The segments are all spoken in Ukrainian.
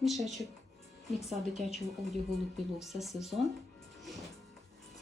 Мішечок мікса дитячого одягу лупіло все сезон.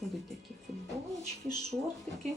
Це будуть такі футболочки, шортики.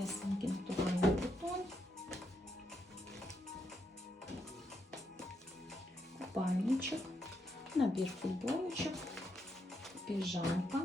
легесенький натуральний бутон, купальничок, набір футболочок, піжамка.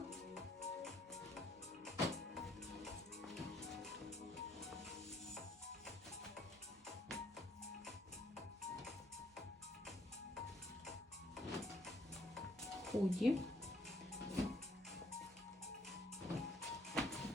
Худі.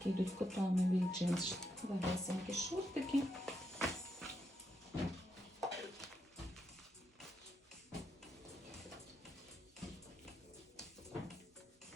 Такі йдуть котонові джинс, Легесенькі шортики.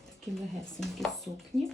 Такі легесенькі сукні.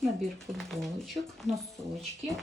Набір футболочок, носочки.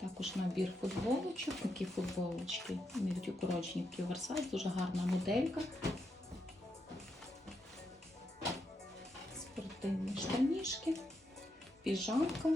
Також набір футболочок, такі футболочки. Йдуть укорочені, такі оверсайз, дуже гарна моделька. Спортивні штанішки піжамка,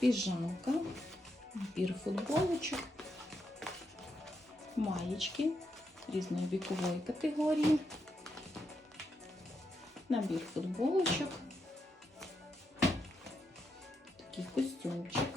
піжамка, набір футболочок, маєчки різної вікової категорії, набір футболочок, такий костюмчик.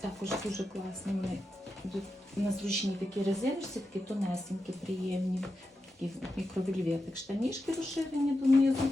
Також дуже класні. На зручні такі резиночці, такі тонесенькі, приємні, такі мікровельветик штанішки розширені донизу.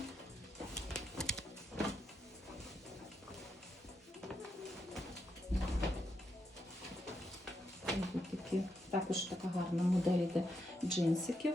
Такі, також така гарна модель йде джинсиків.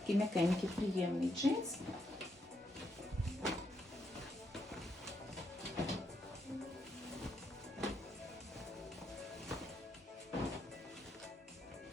Такий м'якенький, приємний джинс.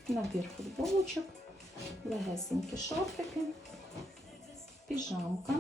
Набір футболочок, легесенькі шортики, піжамка,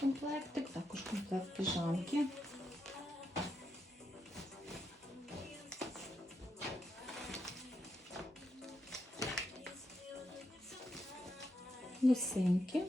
комплектик, також комплект піжамки. Лосинки.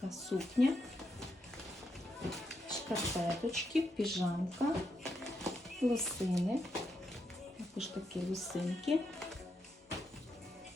Така сукня, шкарпеточки, піжамка, лосини, також такі лосинки.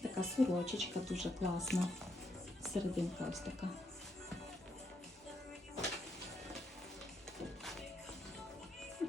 Така сорочечка дуже класна. Серединка ось така.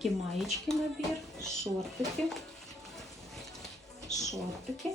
Такі маєчки набір, шортики, шортики.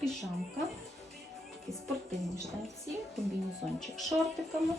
Піжамка, такі спортивні штанці, комбінезончик з шортиками.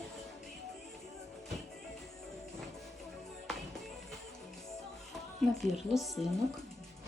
Набір лосинок,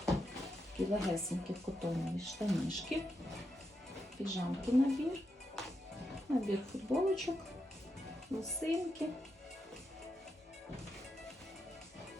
такі легесенькі котонові штанішки, піжамки набір набір футболочок, лосинки,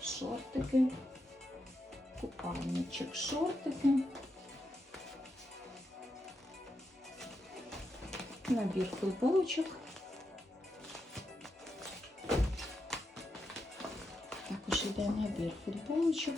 шортики, купальничок, шортики, набір футболочок. Також йде набір футболочок.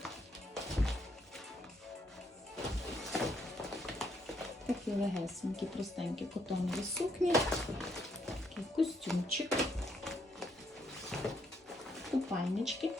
Такі легесенькі, простенькі котонові сукні, такий костюмчик, купальнички,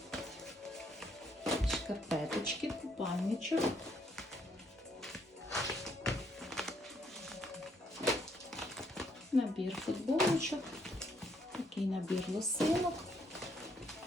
шкарпеточки, купальничок. Набір футболочок, такий набір лосинок,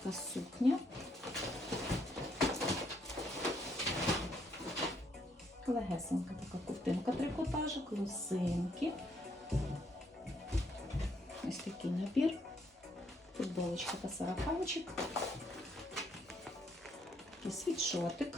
така сукня. Легесенька така ковтинка трикотажик, лосинки. Ось такий набір. Футболочка та сарафанчик. Такий світшотик,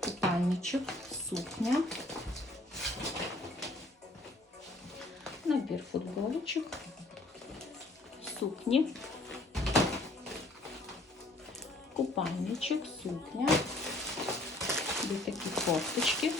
купальничок, сукня. набір футболочок, сукні, купальничок, сукня, дві такі кофточки.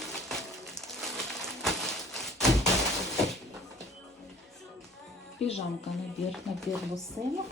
Піжамка набір, набір лосинок.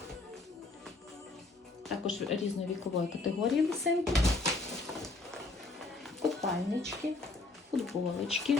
Також різновікової категорії лосинки. Купальнички, футболочки,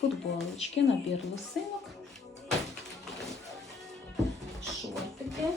футболочки, набір лосинок, шортики,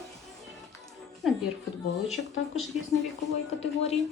набір футболочок також різновікової категорії.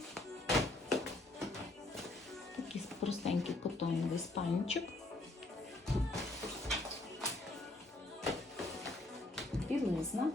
Такий простенький котоновий спальничок. Білизна.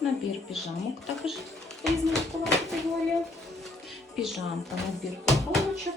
Набір піжамок також різна вікова категорія. Піжамка, набір футболочок,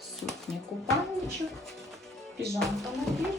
сукня купальничок, піжамка набір,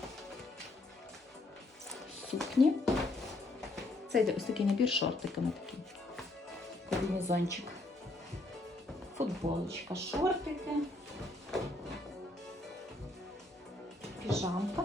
сукні. Це йде ось такий набір з шортиками такий. Комбінезончик. Футболочка, шортики, піжамка,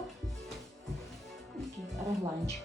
такий регланчик.